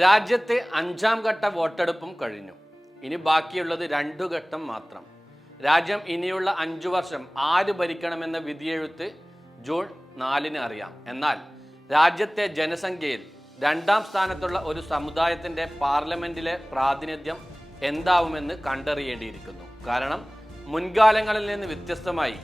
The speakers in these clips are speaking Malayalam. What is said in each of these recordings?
രാജ്യത്തെ അഞ്ചാം ഘട്ട വോട്ടെടുപ്പും കഴിഞ്ഞു. ഇനി ബാക്കിയുള്ളത് രണ്ടു ഘട്ടം മാത്രം. രാജ്യം ഇനിയുള്ള അഞ്ചു വർഷം ആര് ഭരിക്കണമെന്ന വിധിയെഴുത്ത് ജൂൺ നാലിന് അറിയാം. എന്നാൽ രാജ്യത്തെ ജനസംഖ്യയിൽ രണ്ടാം സ്ഥാനത്തുള്ള ഒരു സമുദായത്തിന്റെ പാർലമെന്റിലെ പ്രാതിനിധ്യം എന്താവുമെന്ന് കണ്ടറിയേണ്ടിയിരിക്കുന്നു. കാരണം മുൻകാലങ്ങളിൽ നിന്ന് വ്യത്യസ്തമായി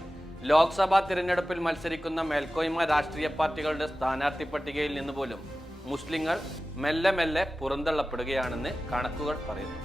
ലോക്സഭാ തിരഞ്ഞെടുപ്പിൽ മത്സരിക്കുന്ന മേൽക്കോയ്മ രാഷ്ട്രീയ പാർട്ടികളുടെ സ്ഥാനാർത്ഥി പട്ടികയിൽ നിന്ന് പോലും മുസ്ലിങ്ങൾ മെല്ലെ മെല്ലെ പുറന്തള്ളപ്പെടുകയാണെന്ന് കണക്കുകൾ പറയുന്നു.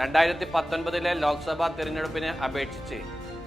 രണ്ടായിരത്തി പത്തൊൻപതിലെ ലോക്സഭാ തിരഞ്ഞെടുപ്പിനെ അപേക്ഷിച്ച്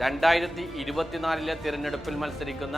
രണ്ടായിരത്തി ഇരുപത്തിനാലിലെ തിരഞ്ഞെടുപ്പിൽ മത്സരിക്കുന്ന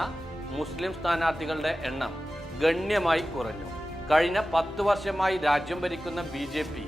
മുസ്ലിം സ്ഥാനാർത്ഥികളുടെ എണ്ണം ഗണ്യമായി കുറഞ്ഞു. കഴിഞ്ഞ പത്ത് വർഷമായി രാജ്യം ഭരിക്കുന്ന ബി ജെ പി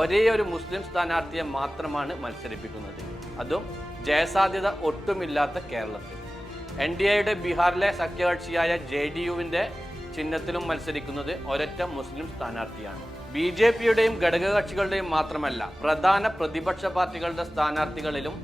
ഒരേ ഒരു മുസ്ലിം സ്ഥാനാർത്ഥിയെ മാത്രമാണ് മത്സരിപ്പിക്കുന്നത്. അതും ജയസാധ്യത ഒട്ടുമില്ലാത്ത കേരളത്തിൽ. എൻ ഡി എയുടെ ബീഹാറിലെ സഖ്യകക്ഷിയായ ജെ ഡി യുവിന്റെ ചിഹ്നത്തിലും മത്സരിക്കുന്നത് ഒരൊറ്റ മുസ്ലിം സ്ഥാനാർത്ഥിയാണ്. ബി ജെ പിയുടെയും ഘടകകക്ഷികളുടെയും മാത്രമല്ല പ്രധാന പ്രതിപക്ഷ പാർട്ടികളുടെ സ്ഥാനാർത്ഥികളിലും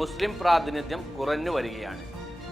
മുസ്ലിം പ്രാതിനിധ്യം കുറഞ്ഞു വരികയാണ്.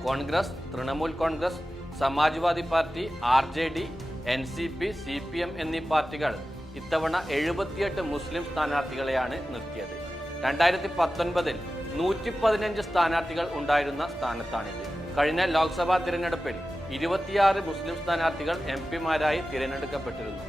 Congress Trinamool Congress Samajwadi party R J D N C P C P M എന്നീ പാർട്ടികൾ ഇത്തവണ എഴുപത്തിയെട്ട് മുസ്ലിം സ്ഥാനാർത്ഥികളെയാണ് നിർത്തിയത്. രണ്ടായിരത്തി പത്തൊൻപതിൽ നൂറ്റി പതിനഞ്ച് സ്ഥാനാർത്ഥികൾ ഉണ്ടായിരുന്ന സ്ഥാനത്താണിത്. കഴിഞ്ഞ ലോക്സഭാ തിരഞ്ഞെടുപ്പിൽ ഇരുപത്തിയാറ് മുസ്ലിം സ്ഥാനാർത്ഥികൾ എം പിമാരായി തിരഞ്ഞെടുക്കപ്പെട്ടിരുന്നു.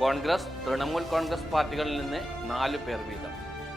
കോൺഗ്രസ് തൃണമൂൽ കോൺഗ്രസ് പാർട്ടികളിൽ നിന്ന് നാല് പേർ വീതം.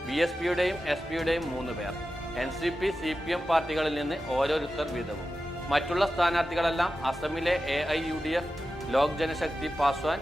ബി എസ് പിയുടെയും എസ് പിയുടെയും മൂന്ന് പേർ. N C P C P M പാർട്ടികളിൽ നിന്ന് ഓരോരുത്തർ വീതവും. മറ്റുള്ള സ്ഥാനാർത്ഥികളെല്ലാം അസമിലെ A I U D F Lok Janshakti Paswan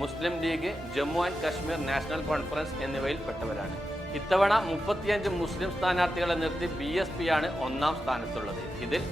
Muslim League Jammu and Kashmir National Conference എന്നിവയിൽപ്പെട്ടവരാണ് ഇത്തവണ മുപ്പത്തിയഞ്ച് മുസ്ലിം സ്ഥാനാർത്ഥികളെ നിർത്തി ബി എസ് പി ആണ് ഒന്നാം സ്ഥാനത്തുള്ളത്. ഇതിൽ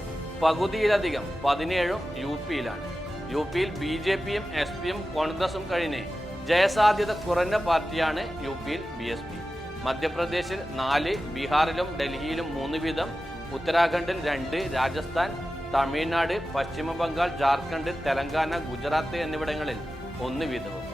പകുതിയിലധികം പതിനേഴും യു പിയിലാണ്. യു പിയിൽ ബി ജെ പിയും എസ് പിയും കോൺഗ്രസും കഴിഞ്ഞ് ജയസാധ്യത കുറഞ്ഞ പാർട്ടിയാണ് യു പിയിൽ ബി എസ് പി. മധ്യപ്രദേശിൽ നാല് ബീഹാറിലും ഡൽഹിയിലും മൂന്ന് വീതം ഉത്തരാഖണ്ഡിൽ രണ്ട് രാജസ്ഥാൻ തമിഴ്നാട് പശ്ചിമ ബംഗാൾ ജാർഖണ്ഡ് തെലങ്കാന ഗുജറാത്ത് എന്നിവിടങ്ങളിൽ ഒന്ന് വീതവും.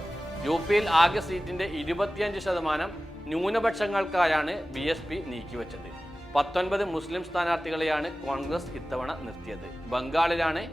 യു പിയിൽ ആകെ സീറ്റിന്റെ ഇരുപത്തിയഞ്ച് ശതമാനം ന്യൂനപക്ഷങ്ങൾക്കായാണ് ബി എസ് പി നീക്കിവെച്ചത്. പത്തൊൻപത് മുസ്ലിം സ്ഥാനാർത്ഥികളെയാണ് കോൺഗ്രസ് ഇത്തവണ നിർത്തിയത്. ബംഗാളിലാണ്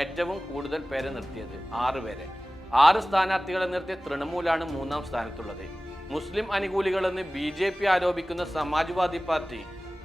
ഏറ്റവും കൂടുതൽ പേരെ നിർത്തിയത് ആറ് പേരെ. ആറ് സ്ഥാനാർത്ഥികളെ നിർത്തിയ തൃണമൂലാണ് മൂന്നാം സ്ഥാനത്തുള്ളത്. മുസ്ലിം അനുകൂലികളെന്ന് ബി ജെ പി ആരോപിക്കുന്ന സമാജ്വാദി പാർട്ടി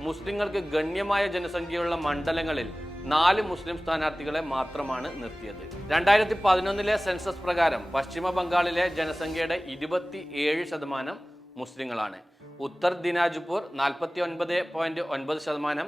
മുസ്ലിങ്ങൾക്ക് ഗണ്യമായ ജനസംഖ്യയുള്ള മണ്ഡലങ്ങളിൽ നാല് മുസ്ലിം സ്ഥാനാർത്ഥികളെ മാത്രമാണ് നിർത്തിയത്. രണ്ടായിരത്തി പതിനൊന്നിലെ സെൻസസ് പ്രകാരം പശ്ചിമ ബംഗാളിലെ ജനസംഖ്യയുടെ ഇരുപത്തി ഏഴ് ശതമാനം മുസ്ലിങ്ങളാണ്. ഉത്തർ ദിനാജ്പൂർ നാൽപ്പത്തി ഒൻപത് പോയിന്റ് ഒൻപത് ശതമാനം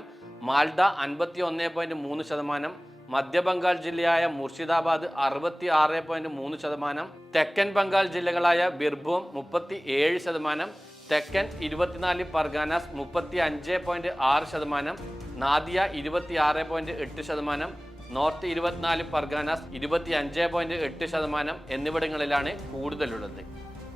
മാൽഡ അൻപത്തി ഒന്ന് പോയിന്റ് മൂന്ന് ശതമാനം മധ്യബംഗാൾ ജില്ലയായ മുർഷിദാബാദ് അറുപത്തി ആറ് പോയിന്റ് മൂന്ന് ശതമാനം തെക്കൻ ബംഗാൾ ജില്ലകളായ ബിർഭൂം മുപ്പത്തി ഏഴ് ശതമാനം തെക്കൻ ഇരുപത്തിനാല് പർഗാനാസ് മുപ്പത്തി അഞ്ച് പോയിന്റ് ആറ് ശതമാനം നാദിയ ഇരുപത്തി ആറ് പോയിന്റ് എട്ട് ശതമാനം നോർത്ത് ഇരുപത്തിനാല് പർഗാനാസ് ഇരുപത്തി അഞ്ച് പോയിന്റ് എട്ട് ശതമാനം എന്നിവിടങ്ങളിലാണ് കൂടുതലുള്ളത്.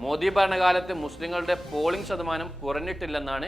മോദി ഭരണകാലത്ത് മുസ്ലിങ്ങളുടെ പോളിംഗ് ശതമാനം കുറഞ്ഞിട്ടില്ലെന്നാണ്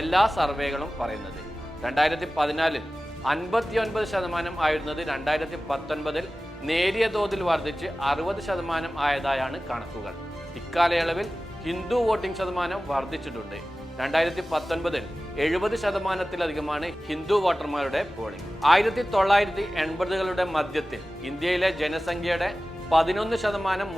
എല്ലാ സർവേകളും പറയുന്നത്. രണ്ടായിരത്തി പതിനാലിൽ അൻപത്തി ഒൻപത് ശതമാനം ആയിരുന്നത് രണ്ടായിരത്തി പത്തൊൻപതിൽ നേരിയ തോതിൽ വർദ്ധിച്ച് അറുപത് ശതമാനം ആയതായാണ് കണക്കുകൾ. ഇക്കാലയളവിൽ ഹിന്ദു വോട്ടിംഗ് ശതമാനം വർദ്ധിച്ചിട്ടുണ്ട്. രണ്ടായിരത്തി പത്തൊൻപതിൽ എഴുപത് ശതമാനത്തിലധികമാണ് ഹിന്ദു വോട്ടർമാരുടെ പോളിംഗ്. ആയിരത്തി തൊള്ളായിരത്തി എൺപതുകളുടെ മധ്യത്തിൽ ഇന്ത്യയിലെ ജനസംഖ്യയുടെ പതിനൊന്ന് ശതമാനം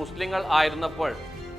മുസ്ലിങ്ങൾ ആയിരുന്നപ്പോൾ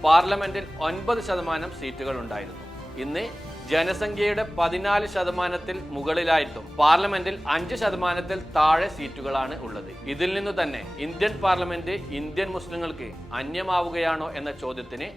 പാർലമെന്റിൽ ഒൻപത് ശതമാനം സീറ്റുകൾ ഉണ്ടായിരുന്നു. ഇന്ന് ജനസംഖ്യയുടെ പതിനാല് ശതമാനത്തിൽ മുകളിലായിട്ടും പാർലമെന്റിൽ അഞ്ച് ശതമാനത്തിൽ താഴെ സീറ്റുകളാണ് ഉള്ളത്. ഇതിൽ നിന്നു തന്നെ ഇന്ത്യൻ പാർലമെന്റ് ഇന്ത്യൻ മുസ്ലിങ്ങൾക്ക് അന്യമാവുകയാണോ എന്ന ചോദ്യത്തിന്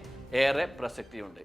ഏറെ പ്രസക്തിയുണ്ട്.